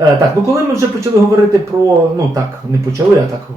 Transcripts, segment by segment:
Е, Так, ну коли ми вже почали говорити про, ну так, не почали, а так е,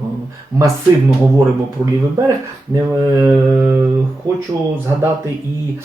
масивно говоримо про лівий берег, е, хочу згадати і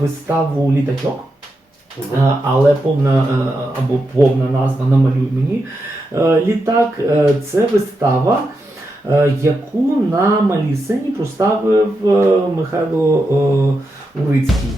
виставу літачок. Але повна або повна назва намалюй мені літак. Це вистава, яку на малій сцені поставив Михайло Урицький.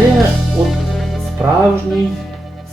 Це от справжній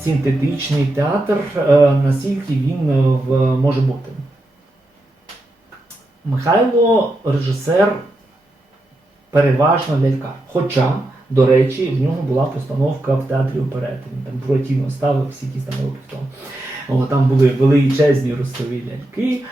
синтетичний театр, е, наскільки він е, може бути. Михайло режисер переважно лялька. Хоча, до речі, в нього була постановка в театрі оперети. Він там Буратіно ставив всі ті там років там були величезні ростові ляльки.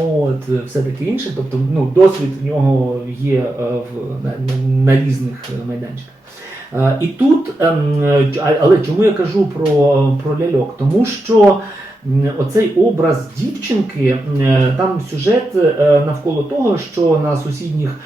От, все таке інше. Тобто, ну, досвід в нього є е, в, на, на, на різних е, майданчиках. Е, І тут, ем, але чому я кажу про, про ляльок? Тому що оцей образ дівчинки, там сюжет е, навколо того, що на сусідніх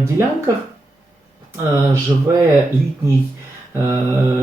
ділянках е, живе літній,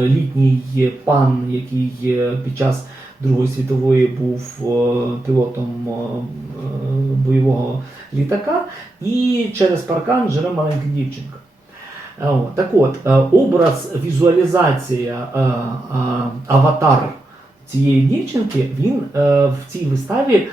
літній пан, який під час Другої світової був пілотом бойового літака, і через паркан живе маленька дівчинка. Е, Так от, е, образ, візуалізація, е, аватар цієї дівчинки, він в цій виставі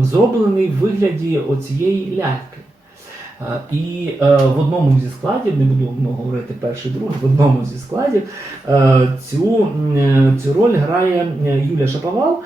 зроблений в вигляді оцієї ляльки. І в одному зі складів, не буду говорити перший, другий, в одному зі складів цю, цю роль грає Юлія Шаповал,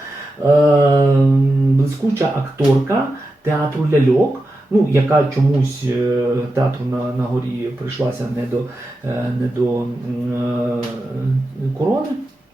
блискуча акторка театру ляльок. Ну, яка чомусь е, театру на, на горі прийшлася не до, е, не до е, корони.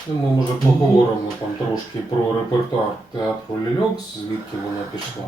Ну, Ми може поговоримо там трошки про репертуар театру Лільок, звідки вона пішла.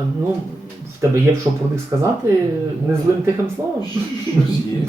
Е, ну, в тебе є що про них сказати не злим тихим словом? Щось є.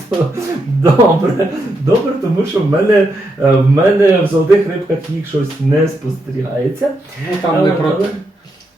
Добре, добре, тому що в мене, в мене в золотих рибках їх щось не спостерігається. Ну там не про те.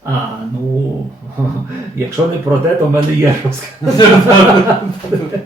А, ну, якщо не про те, то в мене є що сказати.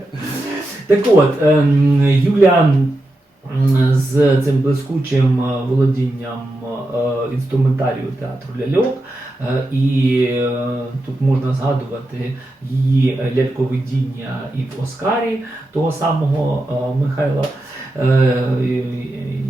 Так от, ем, Юля з цим блискучим е, володінням е, інструментарію театру ляльок, е, і тут можна згадувати її ляльковидіння і в Оскарі того самого Михайла,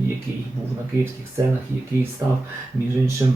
який був на київських сценах, який став, між іншим,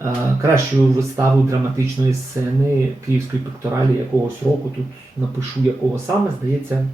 е, кращою виставою драматичної сцени Київської пекторалі якогось року. Тут напишу якого саме, здається,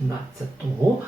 15-го.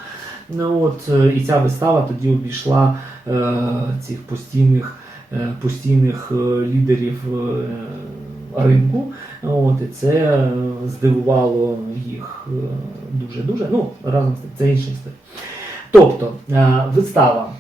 Ну, от, е, і ця вистава тоді обійшла е, цих постійних, е, постійних е, лідерів е, ринку. От, і це здивувало їх дуже-дуже. Ну, разом з тим, це інша історія. Тобто, е, вистава,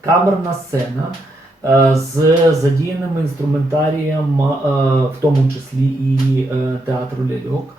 камерна сцена з задіяним інструментарієм, е, в тому числі і е, театру ляльок.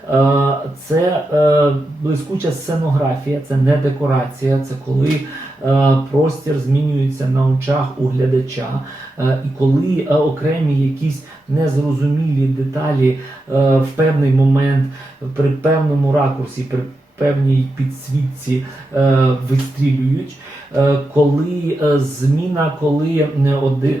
Е, Це е, блискуча сценографія, це не декорація, це коли е, простір змінюється на очах у глядача, е, і коли е, окремі якісь незрозумілі деталі е, в певний момент при певному ракурсі, при певній підсвітці е, вистрілюють. Е, Коли е, зміна, коли оди-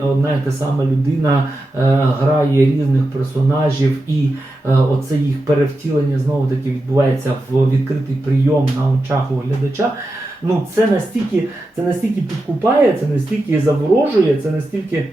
одна і та сама людина е, грає різних персонажів, і е, оце їх перевтілення знову таки відбувається в відкритий прийом на очах у глядача. Ну це настільки, це настільки підкупає, це настільки заворожує, це настільки.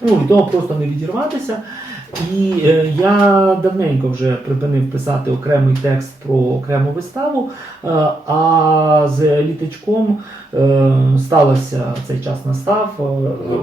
Ну, від того просто не відірватися. І е, я давненько вже припинив писати окремий текст про окрему виставу, е, а з літачком е, сталося цей час настав. е,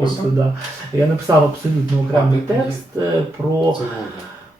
от, да. Я написав абсолютно окремий текст е, про.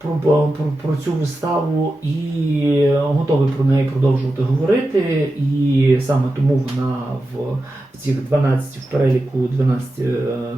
Про, про, про цю виставу і готовий про неї продовжувати говорити. І саме тому вона в, в цих 12 в переліку 12 е,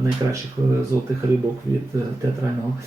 найкращих е, золотих рибок від е, театрального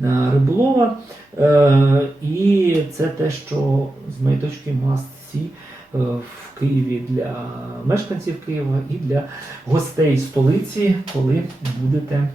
е, риболова. Е, І це те, що з моєї точки масці в Києві для мешканців Києва і для гостей столиці, коли будете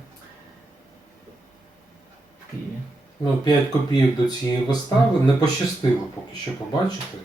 в Києві. Ну, 5 копійок до цієї вистави не пощастило поки що побачити.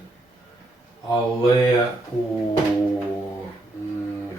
Але у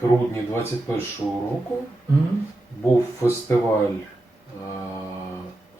грудні 21-го року був фестиваль е,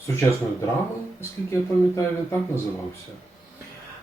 сучасної драми, наскільки я пам'ятаю, він так називався.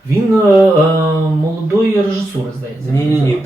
Він е, е, молодої режисури, здається. Ні, ні, ні,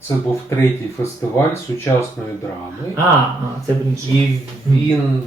це був третій фестиваль сучасної драми. А, а, це в. І він,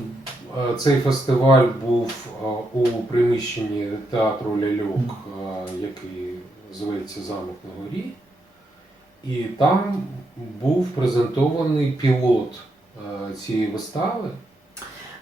цей фестиваль був е, у приміщенні театру Ляльок, е, який зветься Замок на горі. І там був презентований пілот е, цієї вистави.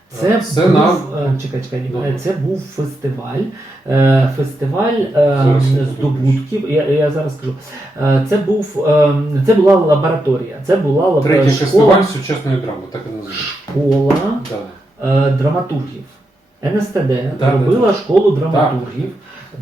Це, Це був, нам- е, чекай, чекай, Ну. е, це був фестиваль. е, Фестиваль е, Зараз здобутків. Я, я зараз скажу. Е, Це був е, це була лабораторія. Це була лабо- Третій школа, фестиваль сучасної драми, так і називається. школа Да. Е, драматургів. НСТД Да, робила да. школу драматургів,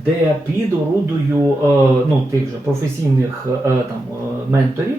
де під орудою е, ну, тих же професійних е, там, е, менторів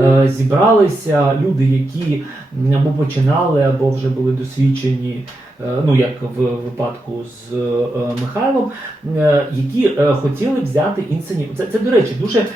Е, зібралися люди, які або починали, або вже були досвідчені, е, ну як в випадку з е, Михайлом, е, які е, хотіли взяти інсценів. Це, це до речі, дуже е,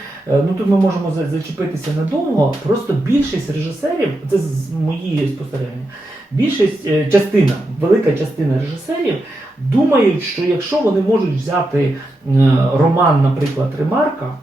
ну тут ми можемо за- зачепитися надовго. Просто більшість режисерів, це з мої спостереження. Більшість е, частина, велика частина режисерів думають, що якщо вони можуть взяти е, роман, наприклад, Ремарка,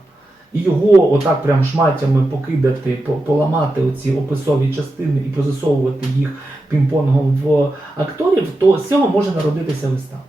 і його отак прям шматями покидати, поламати оці описові частини і позасовувати їх пінг-понгом в акторів, то з цього може народитися вистава.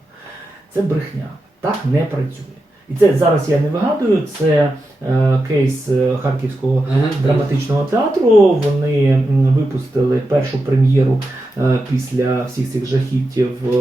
Це брехня. Так не працює. І це зараз я не вигадую. Це е, кейс е, Харківського Мгм. драматичного театру. Вони випустили першу прем'єру е, після всіх цих жахіттів е,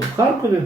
в Харкові.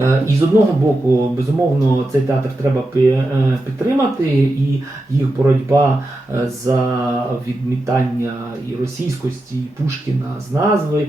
Е, І з одного боку, безумовно, цей театр треба е, підтримати, і їх боротьба е, за відмітання і російськості, і Пушкіна з назви,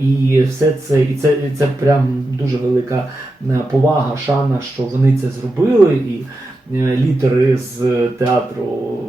і все це, і це, і це прям дуже велика повага, шана, що вони це зробили. І літери з театру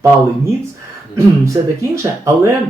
пали ніц, все таке інше, але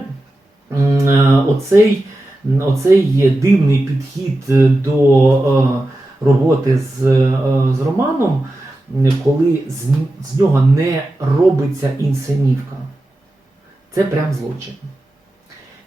оцей, оцей є дивний підхід е, до е, роботи з, е, з романом, коли з, з нього не робиться інсценівка. Це прям злочин.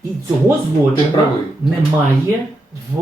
І цього злочину немає в,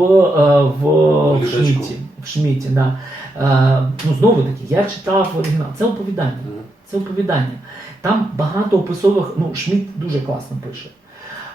в, в Шміті. В Шміті да. Ну, знову таки, я читав оригінал. Це оповідання. Це оповідання. Там багато описових, ну, Шміт дуже класно пише.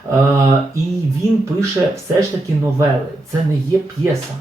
Е, і він пише все ж таки новели. Це не є п'єса.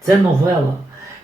Це новела.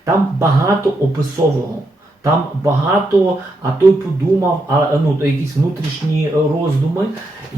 Там багато описового. Там багато, а той подумав, а ну якісь внутрішні роздуми,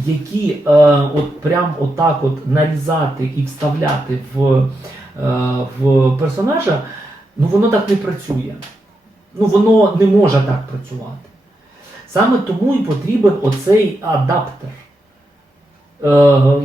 які е, от прям отак от нарізати і вставляти в, е, в персонажа, ну воно так не працює. Ну воно не може так працювати. Саме тому і потрібен оцей адаптер,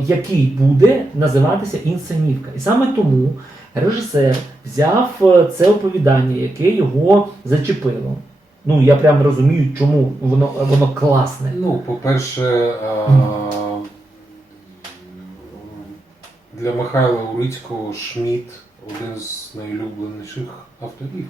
який буде називатися інсценівка. І саме тому режисер взяв е, це оповідання, яке його зачепило. Ну, я прям розумію, чому воно, воно класне. Ну, по-перше, для Михайла Урицького Шміт один з найулюбленіших авторів.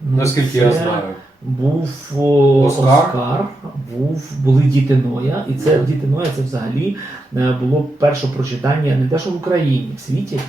Ну, Наскільки я знаю. Був Оскар. Оскар, був, були Діти Ноя, і це Діти Ноя це взагалі е, було перше прочитання не те, що в Україні, в світі.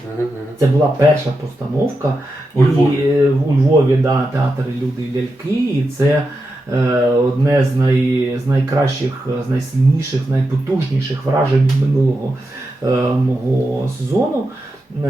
Це була перша постановка У і, Львові. е, у Львові да, театр Люди і ляльки, і це е, одне з, най, з найкращих, з найсильніших, найпотужніших вражень минулого е, мого сезону. Е,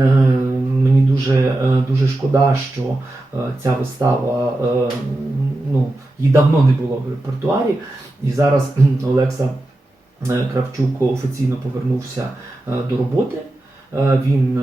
мені дуже, е, дуже шкода, що е, ця вистава ну, її давно не було в репертуарі. І зараз Олекса Кравчук офіційно повернувся до роботи. Він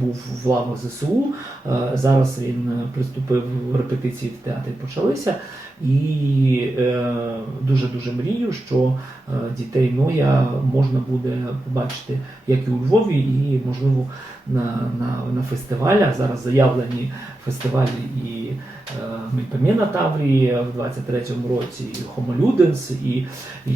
був в лавах ЗСУ. е, Зараз він приступив приступив репетиції в театрі почалися. І е, дуже-дуже мрію, що е, дітей Ноя можна буде побачити як і у Львові, і, можливо, на, на, на фестивалях. Зараз заявлені фестивалі і е, Мільпомена Таврії в 23-му році, і Хомолюденс, і, і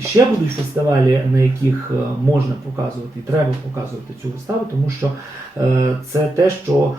ще будуть фестивалі, на яких е, можна показувати і треба показувати цю виставу, тому що е, це те, що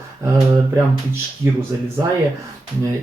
прямо під шкіру залізає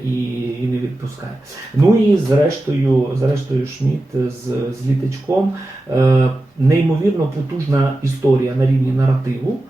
і, і не відпускає. Ну і зрештою, зрештою Шмідт з, з літачком. Неймовірно потужна історія на рівні наративу.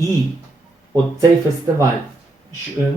І от цей фестиваль,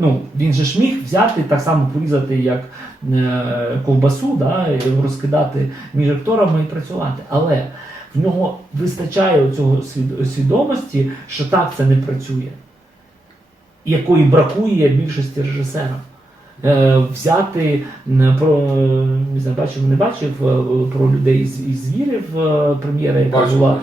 ну, він же ж міг взяти, так само порізати, як е, ковбасу, да, розкидати між акторами і працювати. Але в нього вистачає цього свідомості, що так це не працює, якої бракує більшості режисерам. Е, Взяти про не знаю, бачив, не бачив е, про людей із, звірів е, прем'єра, яка була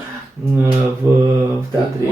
в, в театрі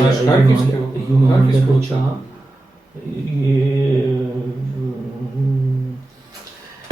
юного- Харківського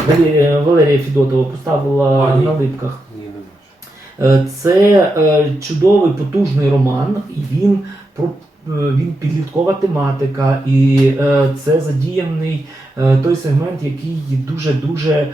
Валерія, Валерія Федотова поставила А, на липках. Ні, не. Е, Це е, чудовий потужний роман, і він про е, він підліткова тематика, і е, це задіяний е, той сегмент, який дуже дуже е,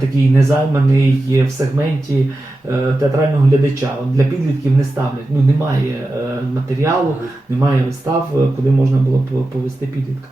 такий незайманий в сегменті е, театрального глядача. Для підлітків не ставлять. Ну немає е, матеріалу, немає вистав, е, куди можна було б повести підлітка.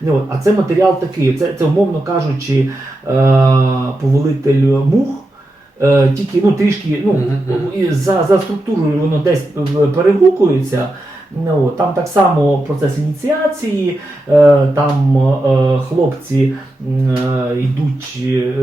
Ну, а це матеріал такий, це, це умовно кажучи, е, повелитель мух. Е, тільки ну, трішки ну, і за, за структурою воно десь перегукується. Ну, там так само процес ініціації, е, там е, хлопці е, йдуть, е,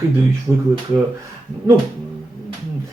кидають виклик. е, Ну,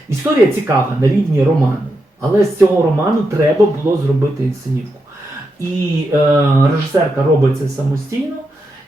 історія цікава на рівні роману. Але з цього роману треба було зробити інсценівку. І е, режисерка робить це самостійно,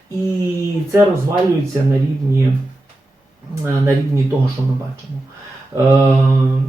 і це розвалюється на рівні, на рівні того, що ми бачимо. Е,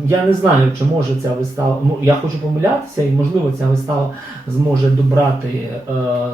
я не знаю, чи може ця вистава. Я хочу помилятися, і можливо ця вистава зможе добрати е,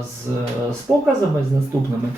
з, з показами, з наступними.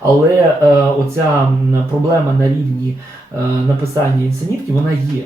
Але е, оця проблема на рівні написання інсценівки, вона є.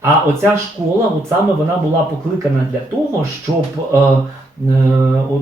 А оця школа, от саме вона була покликана для того, щоб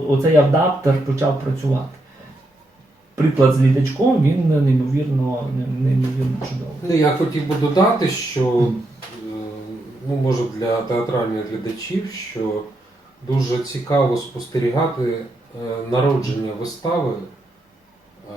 оцей адаптер почав працювати. Приклад з літачком, він неймовірно, неймовірно чудовий. Ну, я хотів би додати, що е, ну, може для театральних глядачів, що дуже цікаво спостерігати е, народження вистави е,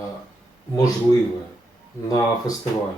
можливе на фестивалях.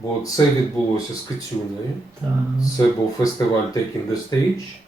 Бо це відбулося з Кицюною. Це був фестиваль Taking the Stage.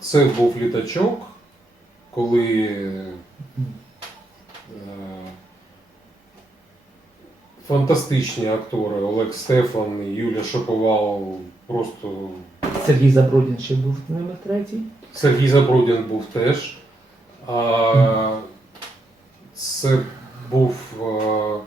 Це був літачок, коли фантастичні актори Олег Стефан і Юля Шаповал. Просто Сергій Забродін ще був номер третій. Сергій Забродін був теж. А, Це був е,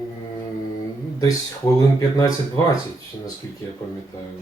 м, десь хвилин 15-20, наскільки я пам'ятаю.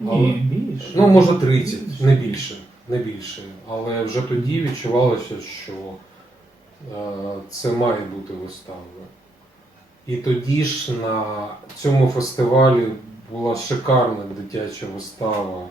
Ні, більше. Ну, може 30, не більше. Не більше. Але вже тоді відчувалося, що е, це має бути вистава. І тоді ж на цьому фестивалі була шикарна дитяча вистава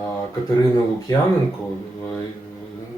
е, Катерини Лук'яненко. Е,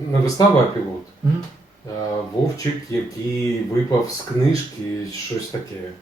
Не вистава, а пілот. Мгм. Е, Вовчик, який випав з книжки, щось таке.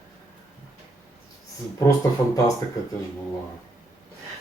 Просто фантастика теж була.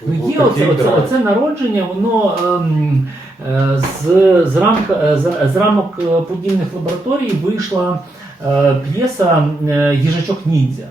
Ну, є оце, оце, оце народження, воно ем, е, з, з, рамка, е, з, з рамок е, подібних лабораторій вийшла е, п'єса е, Їжачок ніндзя.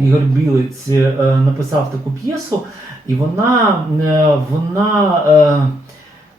Ігор Білець е, написав таку п'єсу, і вона, е, вона е,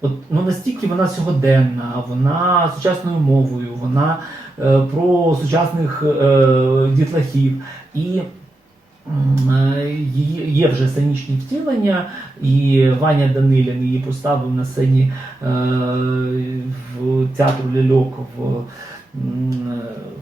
от, ну, настільки вона сьогоденна, вона сучасною мовою, вона е, про сучасних е, дітлахів. І є вже сценічні втілення, і Ваня Данилін її поставив на сцені е, в театру Ляльок в,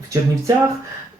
в Чернівцях.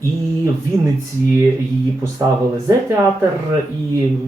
І в Вінниці її поставили Зе-театр, і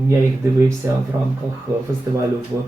я їх дивився в рамках фестивалю в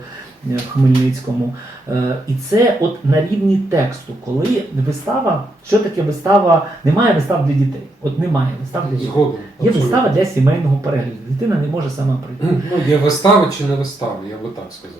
е, Хмельницькому. Е, І це от на рівні тексту, коли вистава, що таке вистава? Немає вистав для дітей. От немає вистав для дітей. Згодом. Є вистава для сімейного перегляду. Дитина не може сама прийти. Ну, є вистави чи не вистави, я би так сказав.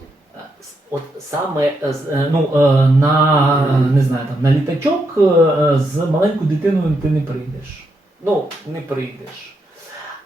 От саме е, з- е, ну, на не знаю, там на літачок з маленькою дитиною ти не прийдеш. Ну, не прийдеш.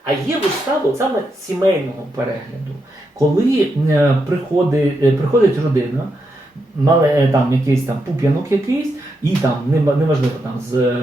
А є вистави от саме сімейного перегляду, коли е, приходить, е, приходить родина, мале, е, там якийсь там пуп'янок якийсь, і там неважливо там з,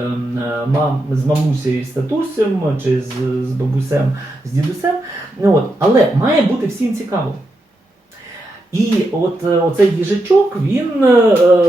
мам, з мамусею з татусем чи з, з бабусем з дідусем. Ну, от, але має бути всім цікаво. І от оцей їжачок він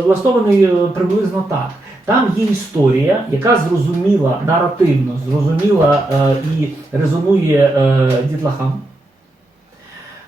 влаштований приблизно так. Там є історія, яка зрозуміла наративно, зрозуміла е, і резонує е, дітлахам.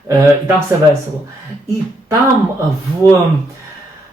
Е, і там все весело. І там в,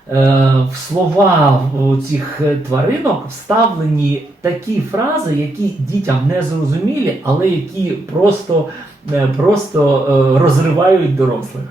е, в слова цих тваринок вставлені такі фрази, які дітям не зрозумілі, але які просто, е, просто е, розривають дорослих.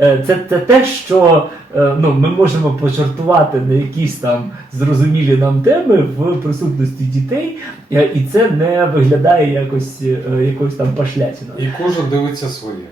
Е, Це, це те, що е, ну, ми можемо пожартувати на якісь там зрозумілі нам теми в присутності дітей, е, і це не виглядає якось якось там пошлятіною. І кожен дивиться своє.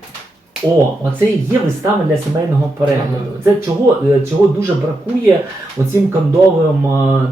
О, оце і є вистава для сімейного перегляду. Це чого, чого дуже бракує оцим кандовим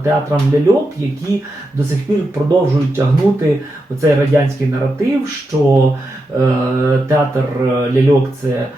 театрам ляльок, які до сих пір продовжують тягнути оцей радянський наратив, що е, театр ляльок це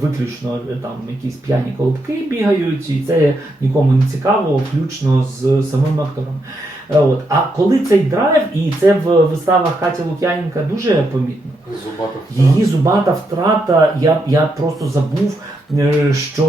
виключно е, там якісь п'яні колобки бігають, і це нікому не цікаво, включно з самим актором. Е, От. А коли цей драйв, і це в виставах Каті Лук'яненка дуже помітно. Зубатих Її зубата втрата, я, я просто забув, е, що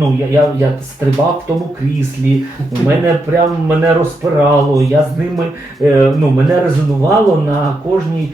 ну, я, я, я стрибав в тому кріслі, у мене прям мене розпирало, я з ними е, ну, мене резонувало на кожній,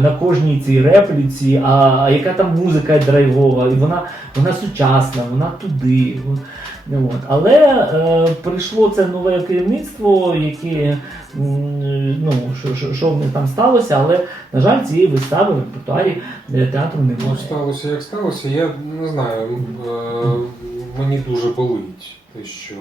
на кожній цій репліці, а, а яка там музика драйвова, і вона, вона сучасна, вона туди. Ну, От. Але е, прийшло це нове керівництво, яке ну, що, що, що в них там сталося, але, на жаль, цієї вистави в репертуарі е, театру Ну, немає. сталося як сталося. Я не знаю, е, мені дуже болить те, що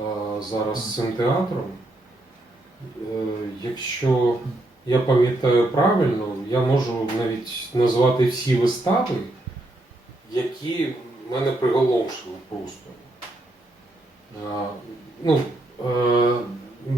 е, зараз з цим театром. Е, Якщо я пам'ятаю правильно, я можу навіть назвати всі вистави, які мене приголомшили просто. Е, Ну, е,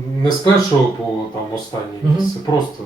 не з першого по там, останнє місце, просто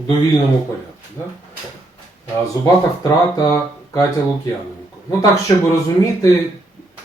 у довільному порядку. Да? Зубата втрата Катя Лук'яненко. Ну так, щоб розуміти,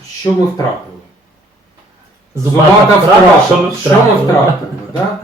що ми втратили. Зубата втрата, що ми Що ми втратили. да?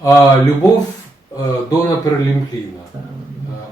а, любов е, Дона Перлімпліна, е,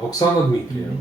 Оксана Дмитрієва.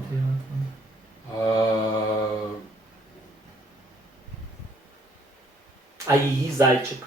А її зайчик.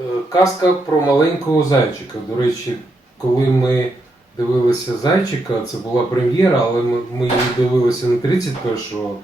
Е, Казка про маленького зайчика. До речі, коли ми дивилися зайчика, це була прем'єра, але ми, її дивилися не 31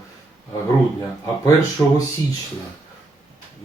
грудня, а 1 січня.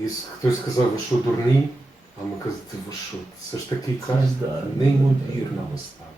І хтось сказав, ви що дурні? А ми казали, ви що? Це ж такий да. неймовірна вистава.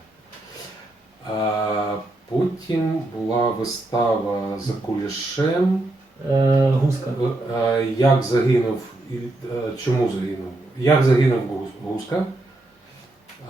А, потім була вистава за кулішем. Е, гуска. Е, Як загинув і е, чому загинув? Як загинув Гус- Гуска?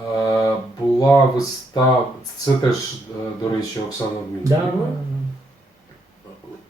Е, Була вистава, це теж, е, до речі, Оксана Да,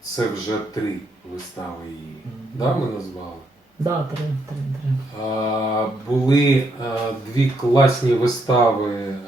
Це вже три вистави її. Мгм. Да, ми назвали. да, три, три, три. Е, Були е, дві класні вистави е,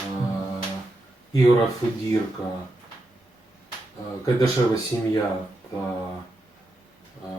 Ігора Федірка, Кайдашева сім'я та е,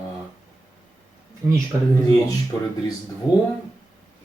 Ніч перед Різдвом. ніч перед Різдвом.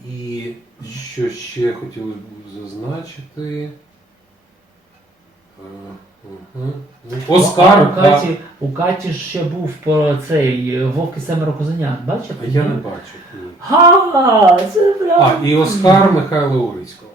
І що ще хотілося б зазначити. Е, мгм. Ну, Ну, Оскар. у Каті, у Каті ж ще був про цей е, Вовк і семеро козенят, бачите? а я не бачив. ні. Ха, це прям. А, і Оскар Михайла Урицького.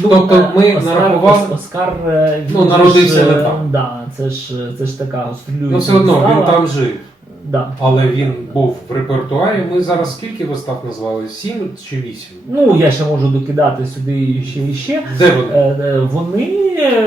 Ну, Тобто е, ми Оскар, нарахували- Оскар, е, він Ну, же народився ж, не е, там. Да, це ж це ж така гастролююча Ну, все одно він там жив. Да. Але він був в репертуарі. Ми зараз скільки вистав назвали? Сім чи вісім? Ну, я ще можу докидати сюди ще і ще. Де вони? Е, е, Вони е,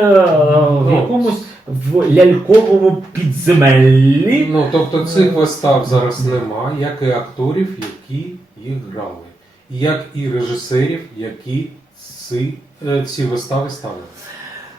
в Ну. якомусь в ляльковому підземеллі. Ну, тобто цих вистав зараз нема, як і акторів, які їх грали, як і режисерів, які ці, ці вистави ставили.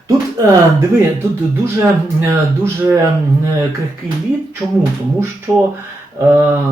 Тут е, диви, тут дуже, е, дуже е, крихкий лід. Чому? Тому що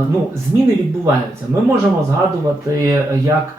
ну, зміни відбуваються. Ми можемо згадувати, як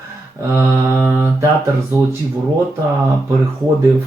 театр Золоті ворота переходив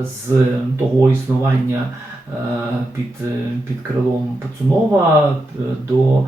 з того існування під, під крилом Пацунова до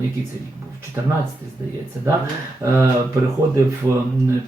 який це рік? 14 здається, да? Е, переходив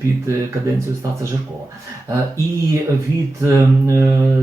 під е, каденцію Стаса Жиркова. Е, І від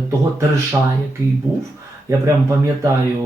того треша, який був, я прямо пам'ятаю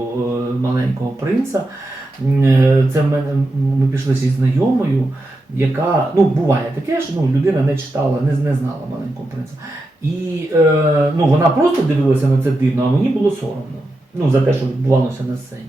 маленького принца. Це ми пішли зі знайомою, яка ну буває таке, що ну, людина не читала, не, не знала маленького принца. І е, ну, вона просто дивилася на це дивно, а мені було соромно ну, за те, що відбувалося на сцені.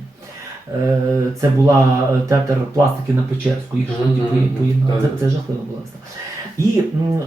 Е, Це була е, театр пластики на Печерську, їх ж тоді поєднали. Це, це жахлива була вистава. І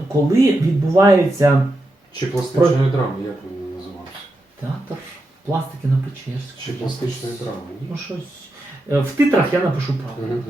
коли відбувається Чи пластичної драми, як він називався? театр пластики на Печерську, Чи пластичної драми? Ну щось. Е, В титрах я напишу правду.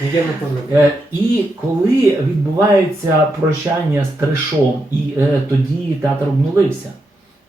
Я не. І коли відбувається прощання з тришом, і тоді театр обнулився.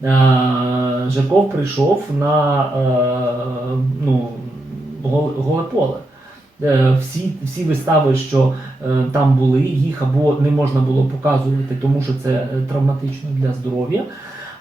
Е, Жаков прийшов на е, ну, голе, поле. Е, Всі, всі вистави, що там були, їх або не можна було показувати, тому що це травматично для здоров'я,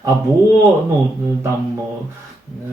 або ну, там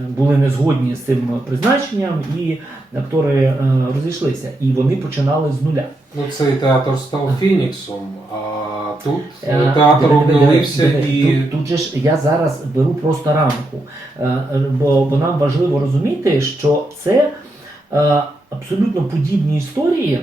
були не згодні з цим призначенням, і актори е, розійшлися, і вони починали з нуля. Ну, цей театр став Фініксом, а тут Е, театр обновився і. Тут, тут же ж я зараз беру просто рамку, Е, е, бо, бо нам важливо розуміти, що це е, абсолютно подібні історії,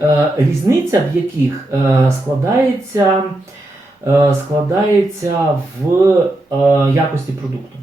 е, різниця в яких е, складається, е, складається в е, якості продукту.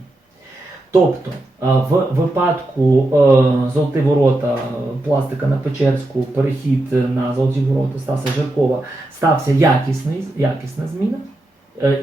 Тобто, е, в випадку е, Золоті ворота, е, пластика на Печерську, перехід на Золоті ворота Стаса Жиркова стався якісний, якісна зміна,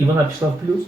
і вона пішла в плюс.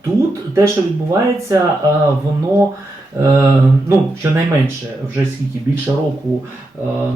Тут те, що відбувається, воно ну, щонайменше вже скільки більше року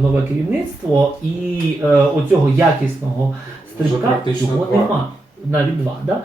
нове керівництво, і оцього якісного стрибка цього нема. Навіть два. Да?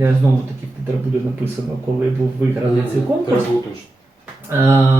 Е, Знову таки, буде написано, коли був виграний цей конкурс. Е,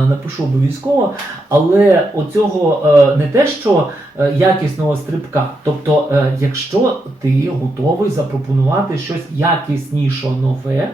напишу обов'язково, але оцього е, не те, що е, якісного стрибка. Тобто, якщо ти готовий запропонувати щось якісніше нове,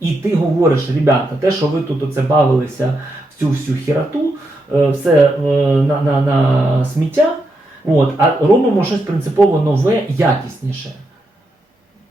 і ти говориш, ребята, те, що ви тут оце бавилися в цю всю хірату, все на, на, на сміття, от, а робимо щось принципово нове, якісніше.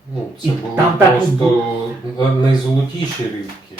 Ну, це І були там так і просто найзолотіші рибки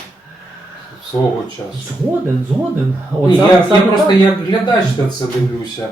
свого часу. Згоден, згоден. От Ні, саме- я, саме я просто так. як глядач на це дивлюся.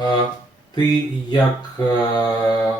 А, ти як е,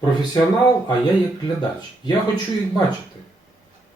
професіонал, а я як глядач. Я хочу їх бачити.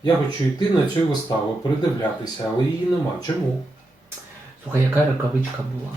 Я хочу йти на цю виставу, придивлятися, але її нема. Чому? Слухай, яка рукавичка була?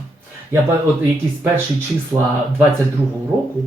Я от якісь перші числа 22-го року,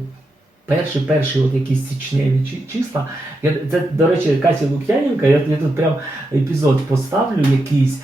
перші перші от якісь січневі числа. Я, це, до речі, Катя Лук'яненка, я, я тут прям епізод поставлю якийсь.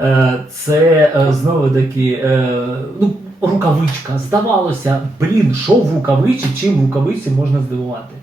Е, це е, знову таки е, ну, рукавичка. Здавалося, блін, що в рукавичці, чим в рукавиці можна здивувати?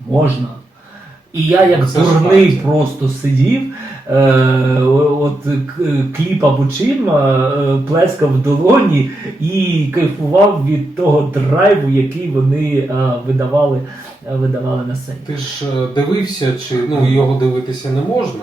Можна. І я як Це дурний просто сидів, е, от к- кліп або чим, е, плескав в долоні і кайфував від того драйву, який вони е, видавали, е, видавали на сцені. Ти ж е, дивився, чи ну його дивитися не можна,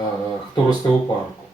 е, хто росте у парку.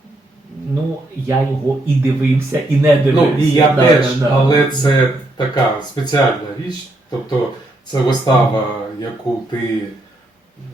Ну, я його і дивився, і не дивився. Ну і я Да, теж, да, да. але це така спеціальна річ. Тобто це вистава, яку ти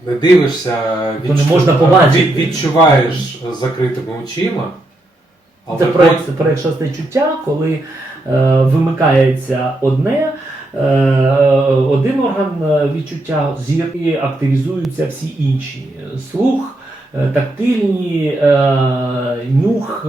не дивишся, Яку не можна побачити. від- відчуваєш закритими очима. Але Це пот- проект, проект шосте чуття, коли е, вимикається одне, е, один орган е, відчуття, зір і активізуються всі інші. Слух, е, тактильні, е, нюх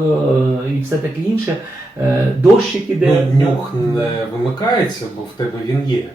е, і все таке інше. Е, Дощик іде. Ну, нюх не вимикається, бо в тебе він є.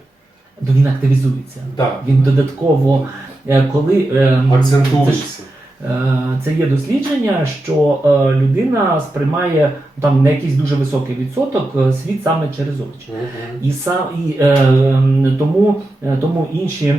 То він активізується. Да. Він додатково, коли е, це ж- Акцентується. Е, Це є дослідження, що е, людина сприймає там на якийсь дуже високий відсоток е, світ саме через очі. І сам і е, тому, е, тому інші е,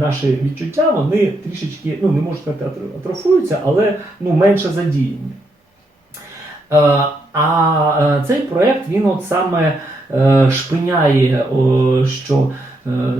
наші відчуття вони трішечки, ну не можу сказати, атро- атрофуються, але ну менше задіяні. Е, а е, цей проект він от саме е, шпиняє, о, що е,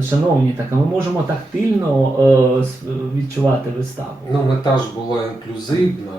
шановні, так, а ми можемо тактильно е, відчувати виставу. Ну, мета ж була інклюзивна.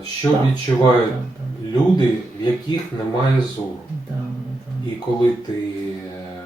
Е, Що Так. відчувають Так, так. люди, в яких немає зору. Так, так. І коли ти е,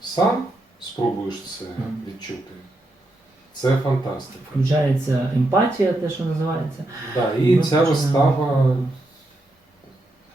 сам спробуєш це відчути, це фантастика. Включається емпатія, те, що називається. Да, і Ну, ця вистава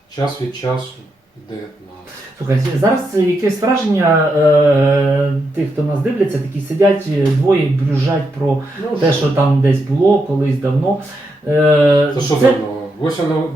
час від часу йде на. Слухай, зараз якесь враження е, тих, хто нас дивляться, такі сидять двоє брюжать про Ну, те, що там десь було колись давно. Е, Це що це, давно? Ось воно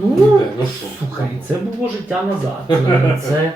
ну, йде. Ну слухай, це було життя назад. Це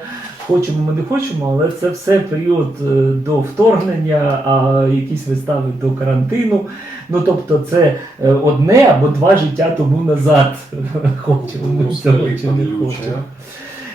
хочемо, ми не хочемо, але це все період е, до вторгнення, а якісь вистави до карантину. Ну тобто, це е, одне або два життя тому назад. Хочемо ми Ну, цього чи не хочемо.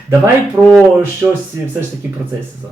Давай про щось все ж таки про цей сезон.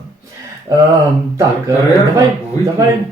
Е, так, Перерва, давай, давай,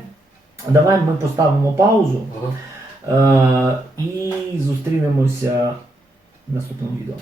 давай ми поставимо паузу Ага. е, і зустрінемося в наступному відео.